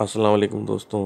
अस्सलाम वालेकुम दोस्तों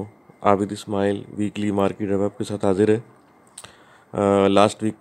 आबिद इस्माइल वीकली मार्केट रब आपके साथ हाजिर है। आ, लास्ट वीक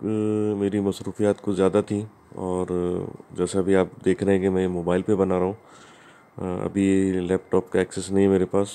मेरी मसरूफियात कुछ ज़्यादा थी और जैसा अभी आप देख रहे हैं कि मैं मोबाइल पे बना रहा हूँ। अभी लैपटॉप का एक्सेस नहीं है मेरे पास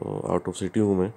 आउट ऑफ़ सिटी हूँ मैं।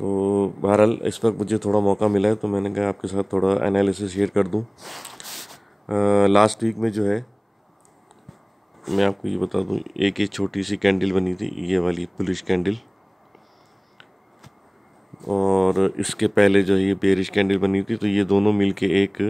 तो बहरहाल इस वक्त मुझे थोड़ा मौका मिला है तो मैंने कहा आपके साथ थोड़ा एनालिसिस शेयर कर दूँ। लास्ट वीक में जो है मैं आपको ये बता दूँ, एक ही छोटी सी कैंडल बनी थी, ये वाली पुलिस कैंडल। और इसके पहले जो है ये बेरिश कैंडल बनी थी तो ये दोनों मिलके एक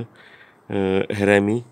हरामी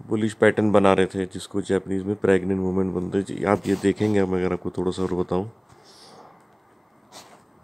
बुलिश पैटर्न बना रहे थे, जिसको जैपनीज़ में प्रेग्नेंट वूमेन बनते आप ये देखेंगे, मैं अगर आपको थोड़ा सा और बताऊँ।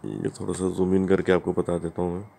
ये थोड़ा सा जूम इन करके आपको बता देता हूँ मैं।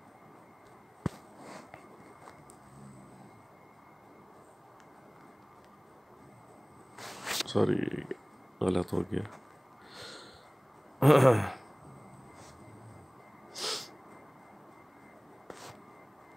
सॉरी, गलत हो गया।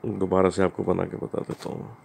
दोबारा से आपको बना के बता देता हूँ।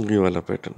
ये वाला पैटर्न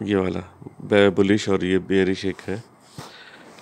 ये वाला बुलिश और ये बेरिश एक है।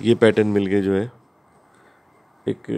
ये पैटर्न मिल गए जो है, एक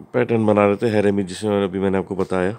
पैटर्न बना रहे थे हैरेमी जिसमें अभी मैंने आपको बताया।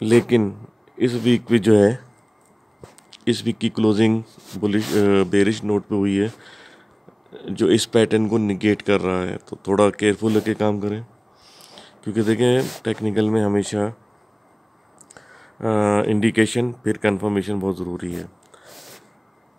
लेकिन इस वीक भी जो है, इस वीक की क्लोजिंग बुलिश बेरिश नोट पे हुई है, जो इस पैटर्न को निगेट कर रहा है। तो थोड़ा केयरफुल होकर काम करें, क्योंकि देखें टेक्निकल में हमेशा इंडिकेशन फिर कंफर्मेशन बहुत ज़रूरी है।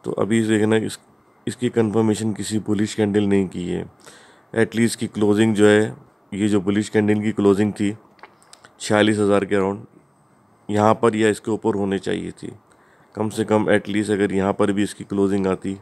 तो अभी देखना इस इसकी कंफर्मेशन किसी बुलिश कैंडल नहीं की है। एटलीस्ट की क्लोजिंग जो है, ये जो बुलिश कैंडल की क्लोजिंग थी, छियालीस हज़ार के अराउंड यहाँ पर या इसके ऊपर होने चाहिए थी। कम से कम एटलीस्ट अगर यहाँ पर भी इसकी क्लोजिंग आती,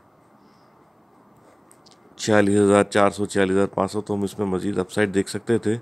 छियालीस हज़ार चार सौ, छियालीस हज़ार पाँच सौ तो हम इसमें मज़ीद अपसाइड देख सकते थे,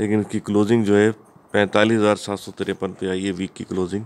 लेकिन इसकी क्लोजिंग जो है, पैंतालीस हज़ार सात सौ तिरपन पे आई है वीक की क्लोजिंग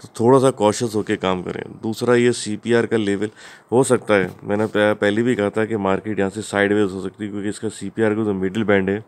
तो थोड़ा सा कॉशियस होकर काम करें। दूसरा ये सीपीआर का लेवल हो सकता है। मैंने पहले भी कहा था कि मार्केट यहाँ से साइडवेज हो सकती है क्योंकि इसका सी पी का जो मिडिल बैंड है,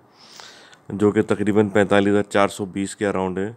जो कि तकरीबन पैंतालीस हज़ार चार सौ बीस के अराउंड है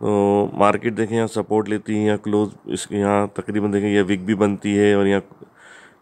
तो मार्केट देखें यहाँ सपोर्ट लेती है, यहाँ क्लोज इस, यहाँ तकरीबन देखें यह विक भी बनती है और यहाँ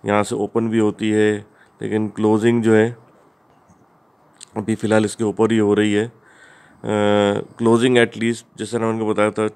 यहाँ से ओपन भी होती है, लेकिन क्लोजिंग जो है, अभी फ़िलहाल इसके ऊपर ही हो रही है। क्लोजिंग एटलीस्ट जैसे ना उनको बताया था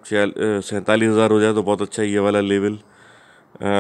सैंतालीस हज़ार हो जाए तो बहुत अच्छा ये वाला लेवल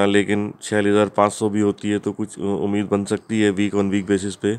लेकिन छियालीस हज़ार पाँच सौ भी होती है तो कुछ उम्मीद बन सकती है वीक ऑन वीक बेसिस पे।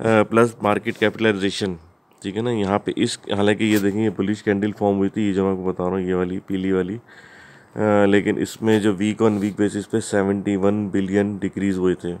प्लस मार्केट कैपिटलाइजेशन ठीक है ना? यहाँ पे इस हालाँकि ये देखें ये पुलिस कैंडल फॉर्म हुई थी ये जो मैं आपको बता रहा हूँ ये वाली पीली वाली। आ, लेकिन इसमें जो वीक ऑन वीक बेसिस पे सेवेंटी वन बिलियन डिक्रीज़ हुए थे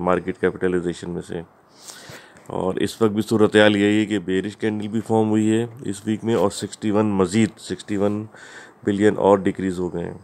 मार्केट कैपिटलाइजेशन में से। और इस वक्त भी सूरत हाल यही है कि बेरिश कैंडल भी फॉर्म हुई है इस वीक में और 61 मज़ीद 61 बिलियन और डिक्रीज़ हो गए हैं।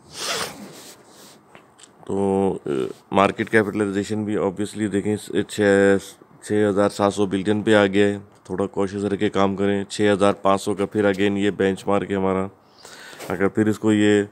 तो मार्केट कैपिटलाइजेशन भी ऑब्वियसली देखें छः छः हज़ार सात सौ बिलियन पे आ गया है। थोड़ा कोशिश रह के काम करें। छः हज़ार पाँच सौ का फिर अगेन ये बेंच मार्क है हमारा। अगर फिर इसको ये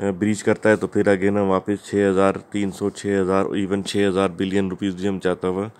ब्रीच करता है तो फिर अगेन हम वापस छः हज़ार तीन सौ छः हज़ार इवन छः हज़ार बिलियन रुपीज़ भी हम चाहता हुआ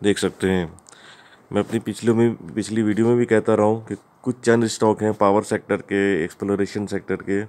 देख सकते हैं। मैं अपनी पिछले में, पिछली वीडियो में भी कहता रहा हूँ कि कुछ चंद स्टॉक हैं पावर सेक्टर के एक्सप्लोरेशन सेक्टर के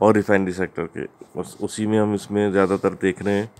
और रिफाइनरी सेक्टर के। बस उसी में हम इसमें ज़्यादातर देख रहे हैं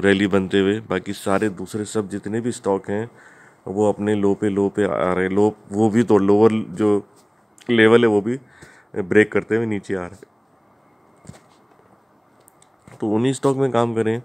रैली बनते हुए। बाकी सारे दूसरे सब जितने भी स्टॉक हैं, वो अपने लो पे लो पे आ रहे हैं। लो वो भी तो लोअर जो लेवल है वो भी ब्रेक करते हुए नीचे आ रहे हैं। तो उन्हीं स्टॉक में काम करें।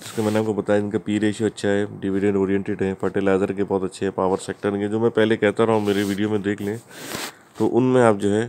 जिसका मैंने आपको बताया इनका पी रेशियो अच्छा है, डिविडेंड ओरिएंटेड है, फर्टिलाइज़र के बहुत अच्छे हैं, पावर सेक्टर के, जो मैं पहले कहता रहा हूँ, मेरे वीडियो में देख लें तो उनमें आप जो है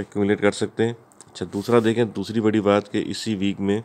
एक्यूमुलेट कर सकते हैं। अच्छा दूसरा देखें, दूसरी बड़ी बात कि इसी वीक में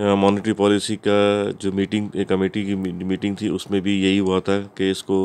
मॉनेटरी पॉलिसी का जो मीटिंग कमेटी की मीटिंग थी, उसमें भी यही हुआ था कि इसको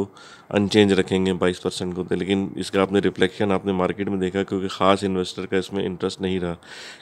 अनचेंज रखेंगे, बाईस परसेंट को। लेकिन इसका आपने रिफ्लेक्शन आपने मार्केट में देखा, क्योंकि ख़ास इन्वेस्टर का इसमें इंटरेस्ट नहीं रहा।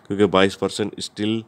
क्योंकि बाईस परसेंट स्टिल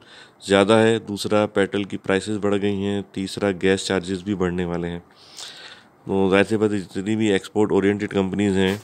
ज़्यादा है, दूसरा पेट्रोल की प्राइसेस बढ़ गई हैं, तीसरा गैस चार्जेस भी बढ़ने वाले हैं। तो ज़ाहिर सी बात जितनी भी एक्सपोर्ट ओरिएंटेड कंपनीज़ हैं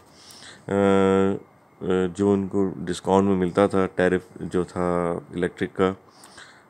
जो उनको डिस्काउंट में मिलता था टैरिफ जो था इलेक्ट्रिक का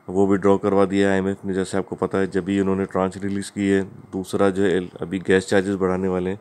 वो भी ड्रॉ करवा दिया है आई ने। जैसे आपको पता है, जब भी उन्होंने ट्रांच रिलीज़ की है, दूसरा जो है अभी गैस चार्जेस बढ़ाने वाले हैं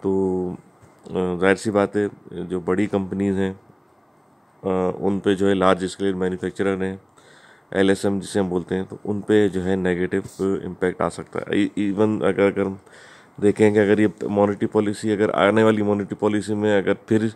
तो ज़ाहिर सी बात है, जो बड़ी कंपनीज़ हैं उन पे जो है लार्ज स्केल मैन्युफैक्चरर हैं एल एस एम जिसे हम बोलते हैं तो उन पे जो है नेगेटिव इम्पैक्ट आ सकता है। इवन अगर अगर देखें कि अगर ये मॉनिटरी पॉलिसी अगर आने वाली मॉनिटरी पॉलिसी में अगर फिर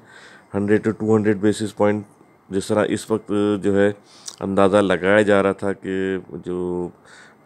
hundred to two hundred basis point जिस तरह इस वक्त जो है, अंदाज़ा लगाया जा रहा था कि जो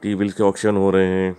टी के ऑप्शन हो रहे हैं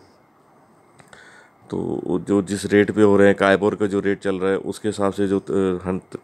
तो जो जिस रेट पे हो रहे हैं, कायबोर का जो रेट चल रहा है, उसके हिसाब से जो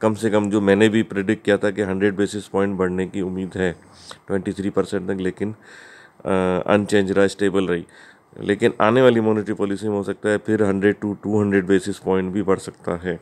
कम से कम जो मैंने भी प्रिडिक्ट किया था कि हंड्रेड बेसिस पॉइंट बढ़ने की उम्मीद है ट्वेंटी थ्री परसेंट तक, लेकिन अनचेंज रहा स्टेबल रही। लेकिन आने वाली मॉनेटरी पॉलिसी में हो सकता है, फिर hundred to two hundred basis point भी बढ़ सकता है।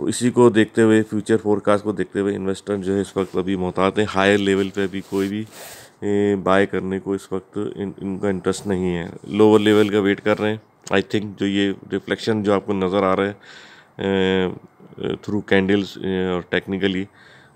तो इसी को देखते हुए फ्यूचर फोरकास्ट को देखते हुए इन्वेस्टर जो है इस वक्त अभी मोहतात हैं। हायर लेवल पे अभी कोई भी बाय करने को इस वक्त इन, इनका इंटरेस्ट नहीं है। लोअर लेवल का वेट कर रहे हैं। आई थिंक जो ये रिफ्लेक्शन जो आपको नज़र आ रहा है थ्रू कैंडल्स और टेक्निकली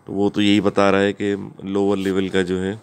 तो वो तो यही बता रहा है कि लोअर लेवल का जो है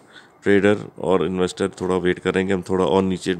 ट्रेडर और इन्वेस्टर थोड़ा वेट करेंगे, हम थोड़ा और नीचे,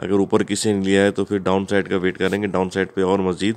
अगर ऊपर किसी ने लिया है तो फिर डाउन साइड का वेट करेंगे डाउन साइड पे और मज़ीद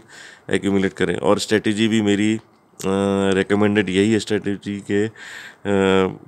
एक्यूमुलेट करें। और स्ट्रेटजी भी मेरी रिकमेंडेड यही है स्ट्रेटजी के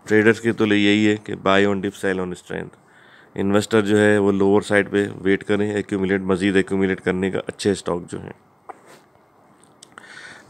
ट्रेडर्स के तो यही है कि buy on dip sell on strength investor जो है वो लोअर साइड पे वेट करें एक्यूमुलेट मज़ीद एक्यूमुलेट करने का अच्छे स्टॉक जो हैं।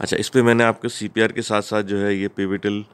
अच्छा इस पर मैंने आपके सी के साथ साथ जो है ये पिविटल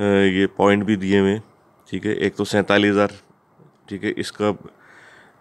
ये पॉइंट भी दिए हुए ठीक है एक तो सैंतालीस हज़ार ठीक है इसका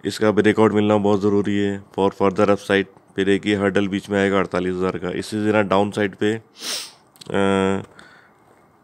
इसका रिकॉर्ड मिलना बहुत ज़रूरी है। फॉर फर्दर अप साइड फिर एक ये हर्डल बीच में आएगा अड़तालीस हज़ार का। इसी ज़रा डाउन साइड पे आ,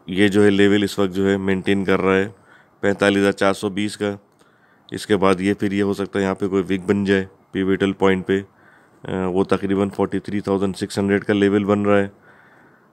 ये जो है लेवल इस वक्त जो है मेंटेन कर रहा है। पैंतालीस हज़ार चार सौ बीस का। इसके बाद ये फिर ये हो सकता है यहाँ पे कोई विक बन जाए पिविटल पॉइंट पे। वो तकरीबन forty three thousand six hundred का लेवल बन रहा है।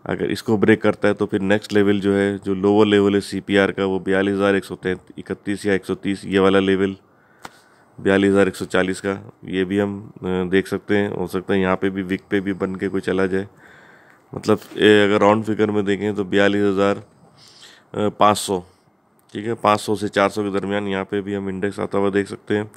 अगर इसको ब्रेक करता है तो फिर नेक्स्ट लेवल जो है, जो लोअर लेवल है सीपीआर का, वो बयालीस हज़ार एक सौ इकतीस या एक सौ तीस, ये वाला लेवल बयालीस हज़ार एक सौ चालीस का, ये भी हम देख सकते हैं। हो सकता है यहाँ पे भी विक पे भी बन के कोई चला जाए। मतलब अगर राउंड फिगर में देखें तो बयालीस हज़ार पाँच सौ, ठीक है? पाँच सौ से चार सौ के दरमियान यहाँ पे भी हम इंडेक्स आता हुआ देख सकते हैं।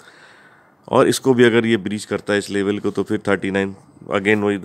और इसको भी अगर ये ब्रीच करता है इस लेवल को तो फिर थर्टी नाइन अगेन वही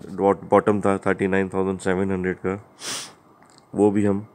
बॉटम था thirty nine thousand seven hundred का। वो भी हम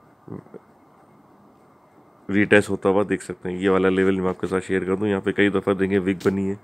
रीटेस्ट होता हुआ देख सकते हैं। ये वाला लेवल मैं आपके साथ शेयर कर दूँ। यहाँ पे कई दफ़ा देंगे वीक बनी है।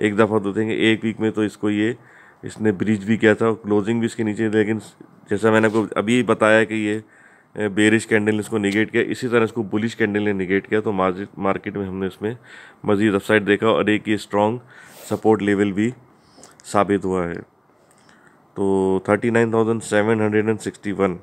एक दफ़ा तो देंगे एक वीक में तो इसको ये, इसने ब्रिज भी किया था क्लोजिंग भी इसके नीचे लेकिन जैसा मैंने आपको अभी बताया कि ये बेरिश कैंडल ने इसको निगेट किया। इसी तरह इसको बुलिश कैंडल ने निगेट किया तो मार्केट में हमने इसमें मज़ीद अपसाइड देखा और एक ये स्ट्रॉन्ग सपोर्ट लेवल भी साबित हुआ है। तो thirty nine thousand seven hundred and sixty one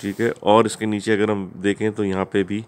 ठीक है? और इसके नीचे अगर हम देखें तो यहाँ पे भी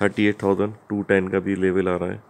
thirty eight thousand two ten का भी लेवल आ रहा है।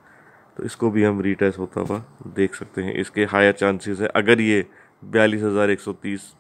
तो इसको भी हम रीटेस्ट होता हुआ देख सकते हैं। इसके हायर चांसेस है। अगर ये बयालीस हज़ार एक सौ तीस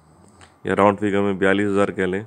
या राउंड फिगर में बयालीस हज़ार कह लें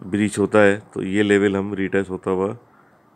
ब्रीच होता है तो ये लेवल हम रीटेस्ट होता हुआ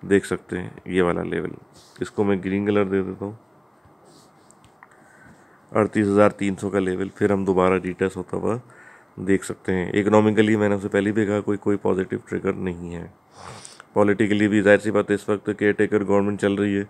देख सकते हैं। ये वाला लेवल इसको मैं ग्रीन कलर दे देता हूँ। अड़तीस हज़ार तीन सौ का लेवल, फिर हम दोबारा रिटेस्ट होता हुआ देख सकते हैं। इकोनॉमिकली मैंने उससे पहले भी कहा कोई कोई पॉजिटिव ट्रिगर नहीं है। पॉलिटिकली भी ज़ाहिर सी बात है, इस वक्त केयर टेकर गवर्नमेंट चल रही है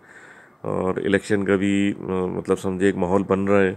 और इलेक्शन का भी मतलब समझे एक माहौल बन रहा है।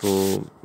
तो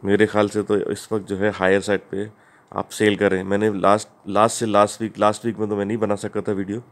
मेरे ख्याल से तो इस वक्त जो है हायर साइड पे आप सेल करें। मैंने लास्ट लास्ट से लास्ट वीक लास्ट वीक में तो मैं नहीं बना सका था वीडियो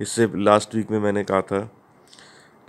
इससे लास्ट वीक में मैंने कहा था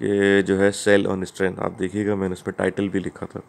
कि जो है सेल ऑन स्ट्रेंथ आप देखिएगा, मैंने उस पर टाइटल भी लिखा था।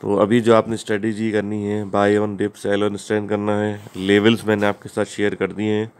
तो अभी जो आपने स्ट्रेटजी करनी है buy on dip sell on strength करना है लेवल्स मैंने आपके साथ शेयर कर दिए हैं।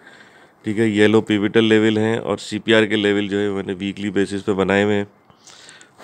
ठीक है येलो पिविटल लेवल हैं और सीपीआर के लेवल जो है मैंने वीकली बेसिस पे बनाए हुए हैं।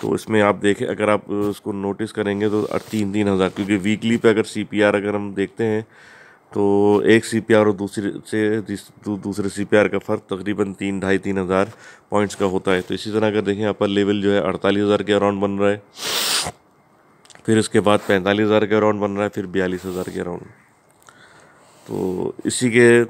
तो इसमें आप देखें, अगर आप उसको नोटिस करेंगे तो तीन तीन हज़ार, क्योंकि वीकली पे अगर सीपीआर अगर हम देखते हैं तो एक सी पी आर और दूसरे से दूसरे सी पी आर का फ़र्क तकरीबन तीन, ढाई, तीन हज़ार पॉइंट्स का होता है। तो इसी तरह अगर देखें अपर लेवल जो है अड़तालीस हज़ार के अराउंड बन रहा है। फिर उसके बाद पैंतालीस हज़ार के अराउंड बन रहा है, फिर बयालीस हज़ार के अराउंड तो इसी के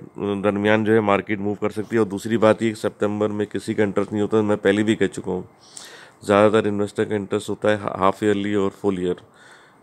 दरमियान जो है मार्केट मूव कर सकती है। और दूसरी बात ये सितंबर में किसी का इंटरेस्ट नहीं होता, मैं पहले भी कह चुका हूँ। ज़्यादातर इन्वेस्टर का इंटरेस्ट होता है हाफ़ ईयरली और फुल ईयर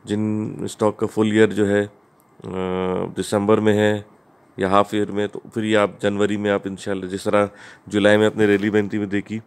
जिन स्टॉक का फुल ईयर जो है दिसंबर में है या हाफ़ ईयर में तो फिर ये आप जनवरी में आप इंशाल्लाह जिस तरह जुलाई में अपने रैली बनती हुई देखी,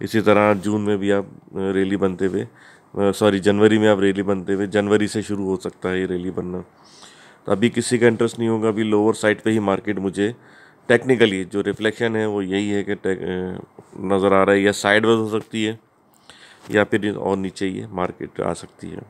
इसी तरह जून में भी आप रैली बनते हुए सॉरी जनवरी में आप रैली बनते हुए, जनवरी से शुरू हो सकता है ये रैली बनना। तो अभी किसी का इंटरेस्ट नहीं होगा, अभी लोअर साइड पे ही मार्केट मुझे टेक्निकली जो रिफ्लेक्शन है वो यही है कि नज़र आ रहा है या साइड हो सकती है या फिर और नीचे ही मार्केट आ सकती है।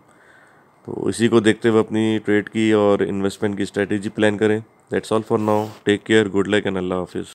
तो इसी को देखते हुए अपनी ट्रेड की और इन्वेस्टमेंट की स्ट्रेटेजी प्लान करें। That's all for now take care good luck and अल्लाह हाफिज़